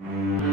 you